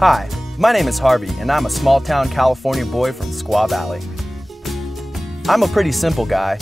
Hi, my name is Harvey, and I'm a small town California boy from Squaw Valley. I'm a pretty simple guy.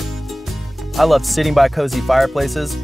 I love sitting by cozy fireplaces,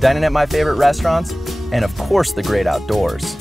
dining at my favorite restaurants, and of course the great outdoors.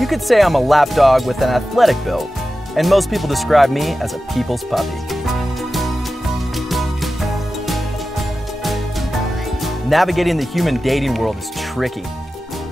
You could say I'm a lapdog with an athletic build, and most people describe me as a people's puppy. Navigating the human dating world is tricky.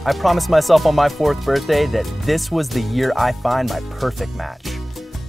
I promised myself on my fourth birthday that this was the year I find my perfect match.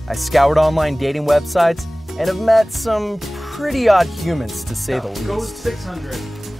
I scoured online dating websites and have met some pretty odd humans to say the least.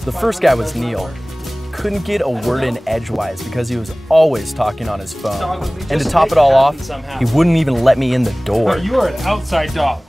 The first guy was Neil. Couldn't get a word in edgewise because he was always talking on his phone. And to top it all off, he wouldn't even let me in the door. You are an outside dog.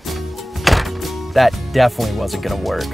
That definitely wasn't gonna work.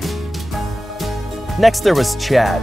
Next there was Chad.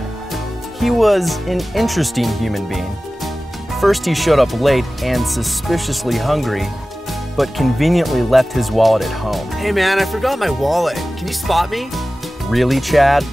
He was an interesting human being. First he showed up late and suspiciously hungry, but conveniently left his wallet at home. Hey man, I forgot my wallet. Can you spot me? Really, Chad?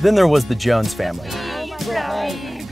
Then there was the Jones family.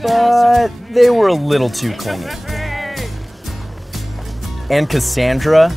But they were a little too clingy. And Cassandra,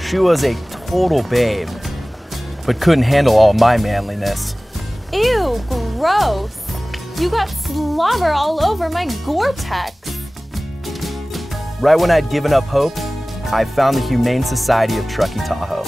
she was a total babe, but couldn't handle all my manliness. Ew, gross. You got slobber all over my Gore-Tex. Right when I'd given up hope, I found the Humane Society of Truckee Tahoe.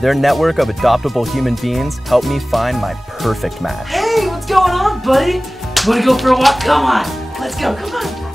Their network of adoptable human beings helped me find my perfect match. Hey, what's going on, buddy? Wanna go for a walk? Come on, let's go, come on.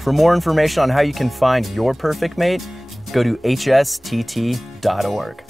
For more information on how you can find your perfect mate, go to hstt.org.